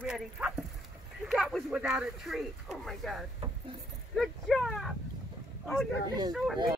Ready? That was without a treat. Oh my God. Good job. Oh, you're just so amazing.